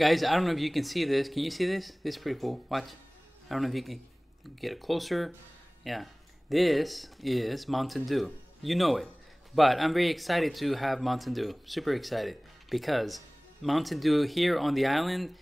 Guys, I don't know if you can see this. Can you see this? This is pretty cool. Watch. I don't know if you can get it closer. Yeah. This is Mountain Dew. You know it. But I'm very excited to have Mountain Dew. Super excited. Because Mountain Dew here on the island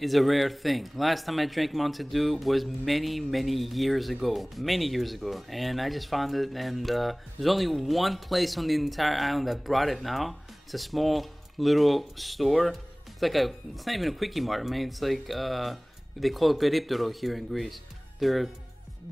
is a rare thing. Last time I drank Mountain Dew was many, many years ago. Many years ago. And I just found it, and uh, there's only one place on the entire island that brought it now. It's a small little store. It's like a, it's not even a quickie mart. I mean, it's like, uh, they call it periptero here in Greece. They're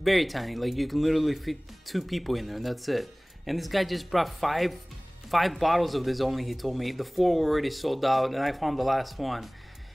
very tiny. Like you can literally fit two people in there, and that's it. And this guy just brought five, five bottles of this only. He told me the four were already sold out, and I found the last one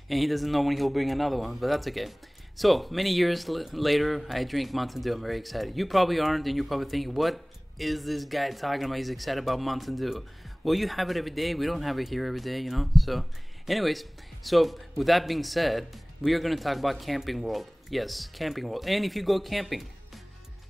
and he doesn't know when he'll bring another one, but that's okay. So many years later, I drink Mountain Dew. I'm very excited. You probably aren't, and you're probably thinking, what is this guy talking about? He's excited about Mountain Dew. Well, you have it every day. We don't have it here every day, you know? So, anyways, so with that being said, we are going to talk about Camping World. Yes, Camping World. And if you go camping,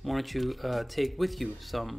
why don't you uh, take with you some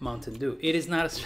Mountain Dew? It is not a.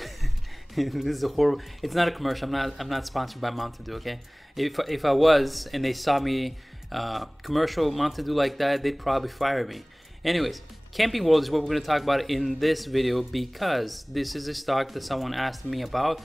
this is a horrible. It's not a commercial. I'm not. I'm not sponsored by Mountain Dew. Okay. If if I was and they saw me uh, commercial Mountain Dew like that, they'd probably fire me. Anyways, Camping World is what we're going to talk about in this video because this is a stock that someone asked me about.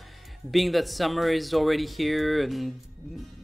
Being that summer is already here and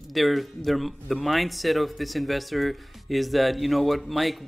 their their the mindset of this investor is that you know what, Mike,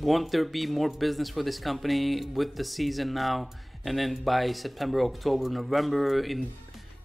won't there be more business for this company with the season now? And then by September, October, November, in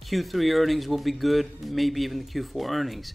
Q3 earnings will be good, maybe even the Q4 earnings.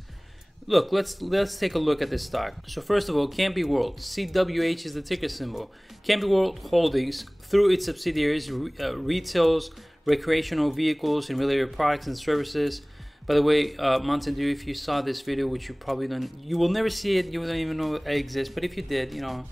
Look, let's let's take a look at this stock. So first of all, Camping World, CWH is the ticker symbol. Camping World Holdings, through its subsidiaries, uh, retails recreational vehicles and related products and services. By the way, uh, Mountain Dew, if you saw this video, which you probably don't, you will never see it, you don't even know it exists. But if you did, you know,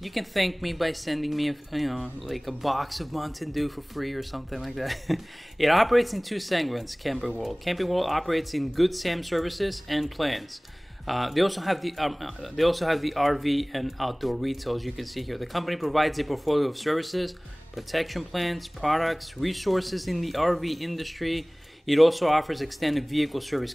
you can thank me by sending me, a, you know, like a box of Mountain Dew for free or something like that. it operates in two segments, Camping World. Camping World operates in Good Sam services and plans. Uh, they also have the um, uh, they also have the RV and outdoor retail, as you can see here. The company provides a portfolio of services, protection plans, products, resources in the RV industry. It also offers extended vehicle service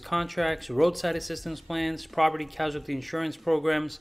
contracts, roadside assistance plans, property casualty insurance programs,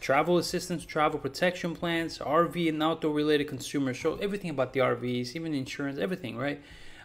travel assistance, travel protection plans, RV and outdoor related consumer show everything about the RVs, even insurance, everything, right?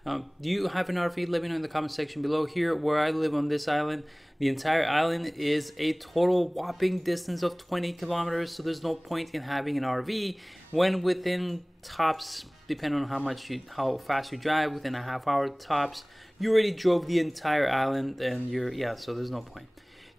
Um, do you have an RV? Let me know in the comment section below. Here, where I live on this island, the entire island is a total whopping distance of 20 kilometers, so there's no point in having an RV when within tops, depending on how much you, how fast you drive, within a half hour tops, you already drove the entire island, and you're yeah, so there's no point.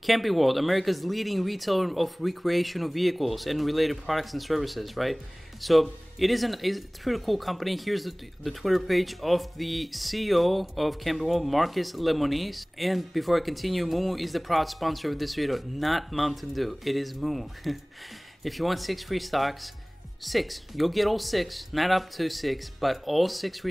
Camping World, America's leading retailer of recreational vehicles and related products and services, right? So it is an it's a pretty cool company. Here's the, the Twitter page of the CEO of World, Marcus Lemonis. And before I continue, Moomoo is the proud sponsor of this video, not Mountain Dew. It is Moomoo. if you want six free stocks, six. You'll get all six, not up to six, but all six free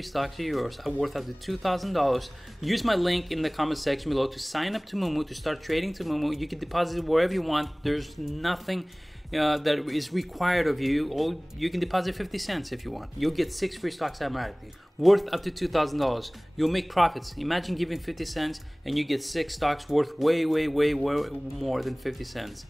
stocks are yours are worth up to $2,000. Use my link in the comment section below to sign up to Moomoo, to start trading to Moomoo. You can deposit wherever you want. There's nothing uh, that is required of you. All You can deposit 50 cents if you want. You'll get six free stocks automatically, worth up to $2,000. You'll make profits. Imagine giving 50 cents and you get six stocks worth way, way, way, way more than 50 cents.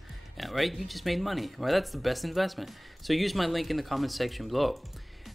Right? You just made money, right? That's the best investment. So use my link in the comment section below.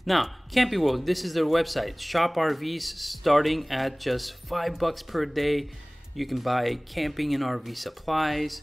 Now, Camping World, this is their website. Shop RVs starting at just five bucks per day. You can buy camping and RV supplies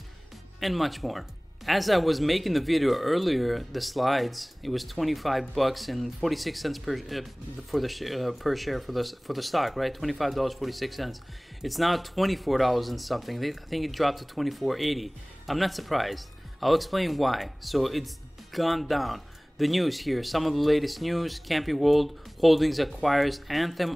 and much more. As I was making the video earlier, the slides, it was 25 bucks and 46 cents per uh, for the uh, per share for the for the stock, right? 25 dollars 46 cents. It's now 24 dollars and something. I think it dropped to 24.80. I'm not surprised. I'll explain why. So it's gone down. The news here, some of the latest news, Camping World Holdings acquires Anthem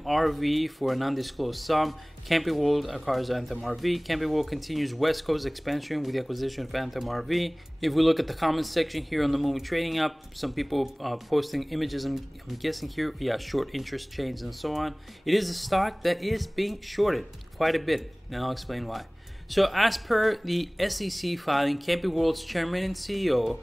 RV for an undisclosed sum. Camping World acquires Anthem RV. Camping World continues West Coast expansion with the acquisition of Anthem RV. If we look at the comments section here on the Moomoo Trading app, some people uh, posting images, I'm, I'm guessing here, yeah, short interest chains and so on. It is a stock that is being shorted quite a bit, and I'll explain why. So, as per the SEC filing, Camping World's chairman and CEO,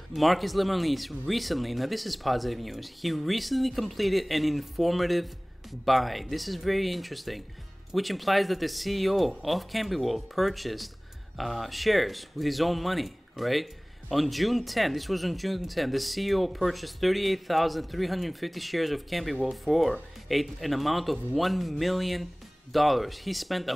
Marcus Lemonis, recently, now this is positive news, he recently completed an informative buy. This is very interesting, which implies that the CEO of Camping World purchased uh, shares with his own money, right? On June 10, this was on June 10, the CEO purchased 38,350 shares of Camping World for a, an amount of $1 million. He spent a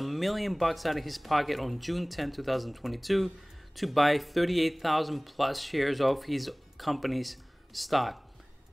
million bucks out of his pocket on June 10, 2022 to buy 38,000 plus shares of his company's stock.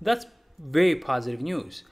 That's very positive news.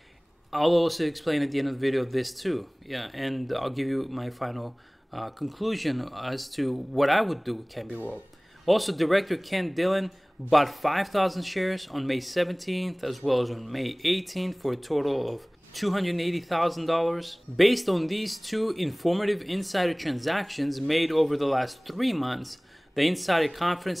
I'll also explain at the end of the video this too. Yeah, and I'll give you my final uh, conclusion as to what I would do with Camping World. Also, director Ken Dillon bought 5,000 shares on May 17th as well as on May 18th for a total of $280,000. Based on these two informative insider transactions made over the last three months, the insider conference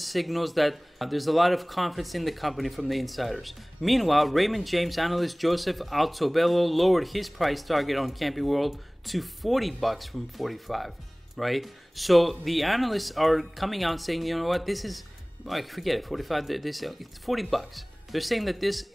signals that uh, there's a lot of confidence in the company from the insiders. Meanwhile, Raymond James analyst Joseph Altobello lowered his price target on Camping World to 40 bucks from 45, right? So the analysts are coming out saying, you know what, this is, like, forget it, 45, this, it's 40 bucks. They're saying that this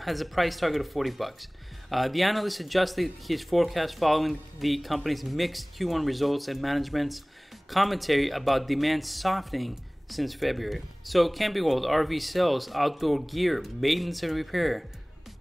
has a price target of 40 bucks. Uh, the analyst adjusted his forecast following the company's mixed Q1 results and management's commentary about demand softening since February. So Camping World RV sells outdoor gear, maintenance and repair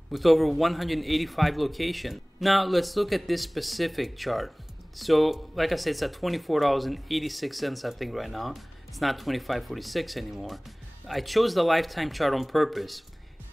with over 185 locations. Now let's look at this specific chart. So like I said, it's at $24.86 I think right now. It's not $25.46 anymore. I chose the lifetime chart on purpose.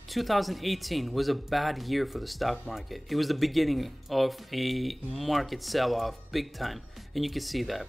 2018 was a bad year for the stock market. It was the beginning of a market sell-off big time and you can see that.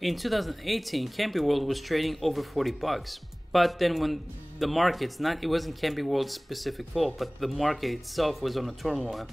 In 2018, Camping World was trading over 40 bucks. But then when the markets, not it wasn't Camping World's specific fault, but the market itself was on a turmoil.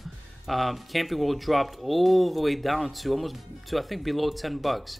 Um, Camping World dropped all the way down to almost to I think below 10 bucks.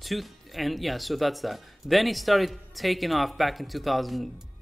Two and yeah, so that's that. Then it started taking off back in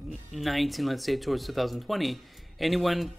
2019, let's say towards 2020, and it went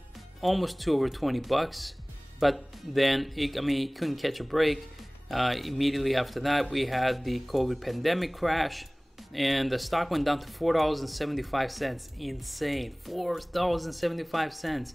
almost to over 20 bucks. But then it, I mean, it couldn't catch a break. Uh, immediately after that, we had the COVID pandemic crash, and the stock went down to four dollars and seventy-five cents. Insane, four dollars and seventy-five cents.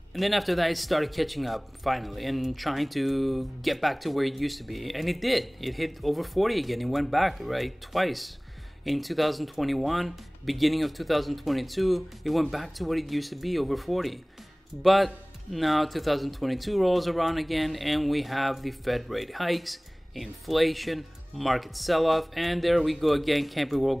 And then after that, it started catching up finally and trying to get back to where it used to be, and it did. It hit over 40 again. It went back right twice in 2021, beginning of 2022. It went back to what it used to be, over 40. But now 2022 rolls around again and we have the Fed rate hikes, inflation, market sell-off, and there we go again, Camping World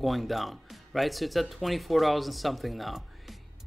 going down, right? So it's at $24 and something now.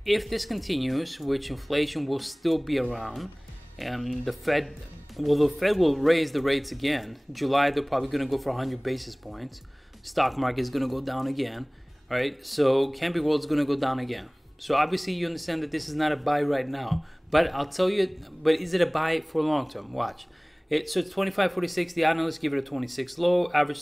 If this continues, which inflation will still be around, and the Fed, well, the Fed will raise the rates again. July, they're probably going to go for 100 basis points. Stock market is going to go down again, right? So Camping World is going to go down again. So obviously you understand that this is not a buy right now. But I'll tell you, but is it a buy for long term? Watch. It, so it's 25, 46. The analysts give it a 26 low, average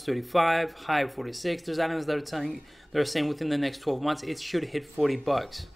35, high 46. There's analysts that are telling, that are saying within the next 12 months it should hit 40 bucks.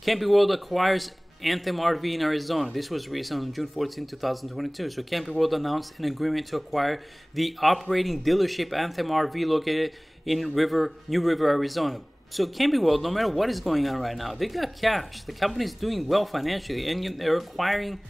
Camping World acquires Anthem RV in Arizona. This was recent on June 14, 2022. So Camping World announced an agreement to acquire the operating dealership Anthem RV located in River, New River, Arizona. So Camping World, no matter what is going on right now, they got cash. The company is doing well financially, and they're acquiring,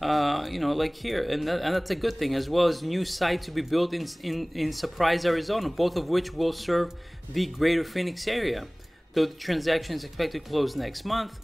uh, you know, like here, and, that, and that's a good thing, as well as new site to be built in, in in Surprise, Arizona, both of which will serve the greater Phoenix area. Though the transaction is expected to close next month.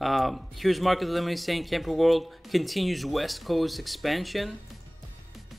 Um, here's Market Limited saying Camper World continues West Coast expansion.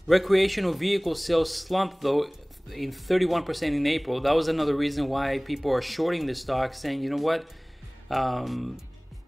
Recreational vehicle sales slumped though in 31% in April. That was another reason why people are shorting the stock, saying, you know what, um,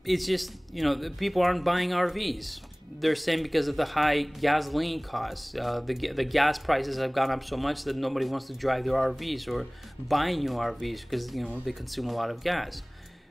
it's just you know people aren't buying RVs. They're saying because of the high gasoline costs, uh, the the gas prices have gone up so much that nobody wants to drive their RVs or buy new RVs because you know they consume a lot of gas.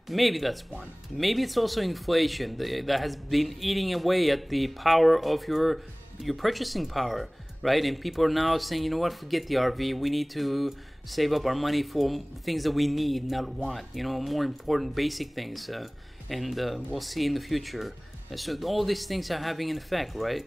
Maybe that's one. Maybe it's also inflation that has been eating away at the power of your your purchasing power right? And people are now saying, you know what, forget the RV. We need to save up our money for things that we need, not want. You know, more important, basic things. Uh, and uh, we'll see in the future. So all these things are having an effect, right?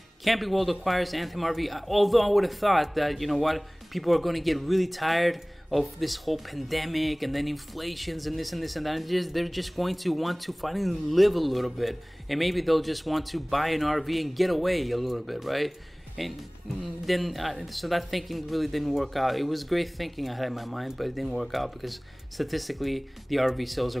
Camping World acquires Anthem RV. Although I would have thought that you know what, people are going to get really tired of this whole pandemic and then inflations and this and this and that. And just they're just going to want to finally live a little bit, and maybe they'll just want to buy an RV and get away a little bit, right? and mm, then uh, so that thinking really didn't work out. It was great thinking I had in my mind, but it didn't work out because statistically the RV sales are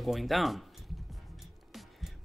going down.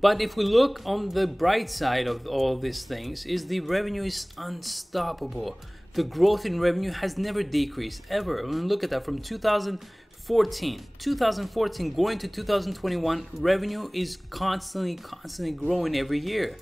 But if we look on the bright side of all these things, is the revenue is unstoppable. The growth in revenue has never decreased ever. I mean, look at that from 2014, 2014 going to 2021, revenue is constantly, constantly growing every year.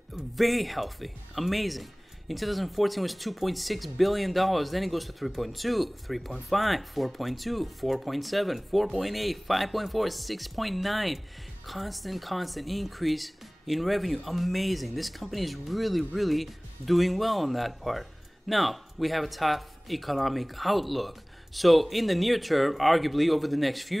Very healthy, amazing. In 2014 was 2.6 billion dollars. Then it goes to 3.2, 3.5, 4.2, 4.7, 4.8, 5.4, 6.9 constant, constant increase in revenue. Amazing. This company is really, really doing well on that part. Now, we have a tough economic outlook. So, in the near term, arguably over the next few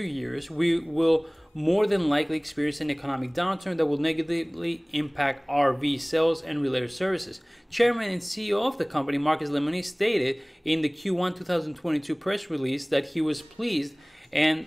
years, we will more than likely experience an economic downturn that will negatively impact RV sales and related services. Chairman and CEO of the company, Marcus Lemonis, stated in the Q1 2022 press release that he was pleased and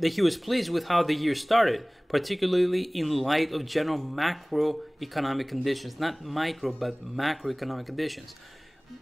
that he was pleased with how the year started, particularly in light of general macroeconomic conditions, not micro, but macroeconomic conditions.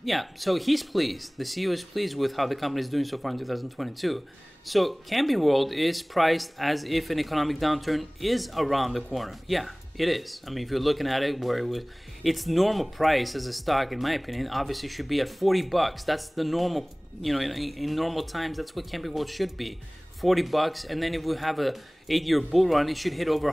Yeah, so he's pleased. The CEO is pleased with how the company is doing so far in 2022. So Camping World is priced as if an economic downturn is around the corner. Yeah, it is. I mean, if you're looking at it where it was, its normal price as a stock, in my opinion, obviously should be at 40 bucks. That's the normal, you know, in, in normal times, that's what Camping World should be. 40 bucks and then if we have a 8 year bull run it should hit over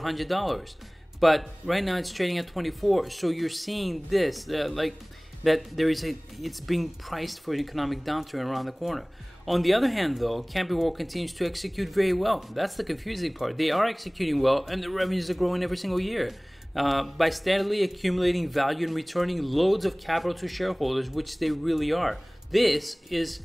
$100 but right now it's trading at 24 so you're seeing this uh, like that there is a it's being priced for an economic downturn around the corner on the other hand though camping world continues to execute very well that's the confusing part they are executing well and the revenues are growing every single year uh, by steadily accumulating value and returning loads of capital to shareholders which they really are this is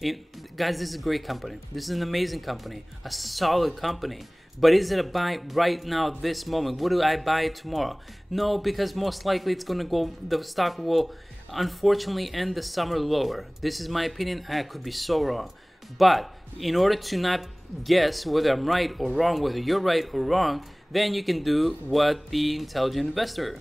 it, guys, this is a great company. This is an amazing company, a solid company. But is it a buy right now, this moment? Would I buy it tomorrow? No, because most likely it's going to go, the stock will unfortunately end the summer lower. This is my opinion. I could be so wrong. But in order to not guess whether I'm right or wrong, whether you're right or wrong, then you can do what the Intelligent Investor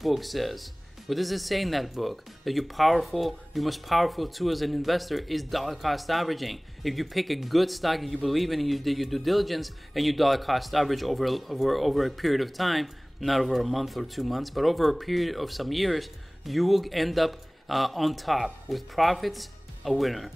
book says. What does it say in that book? That you're powerful, your most powerful tool as an investor is dollar cost averaging. If you pick a good stock that you believe in and you did your due diligence and you dollar cost average over, over, over a period of time, not over a month or two months, but over a period of some years, you will end up uh, on top with profits, a winner.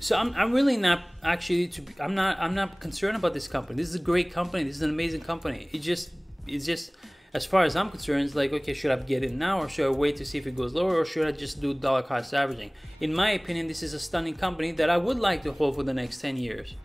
So I'm, I'm really not actually to I'm not I'm not concerned about this company. This is a great company. This is an amazing company. It just it's just as far as I'm concerned, it's like, okay, should I get in now or should I wait to see if it goes lower or should I just do dollar cost averaging? In my opinion, this is a stunning company that I would like to hold for the next 10 years.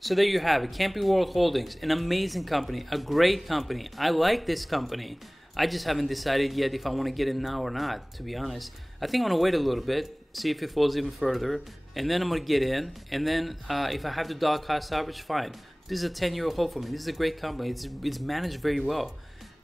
So there you have it, Camping World Holdings, an amazing company, a great company. I like this company. I just haven't decided yet if I want to get in now or not, to be honest. I think I'm to wait a little bit, see if it falls even further, and then I'm to get in. And then uh, if I have to dollar cost average, fine. This is a 10 year hold for me. This is a great company. It's, it's managed very well.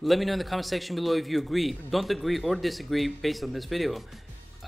Let me know in the comment section below if you agree. Don't agree or disagree based on this video.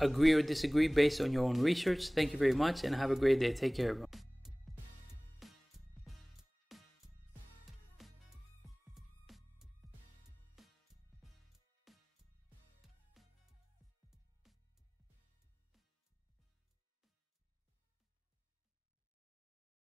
Agree or disagree based on your own research. Thank you very much and have a great day. Take care, everyone.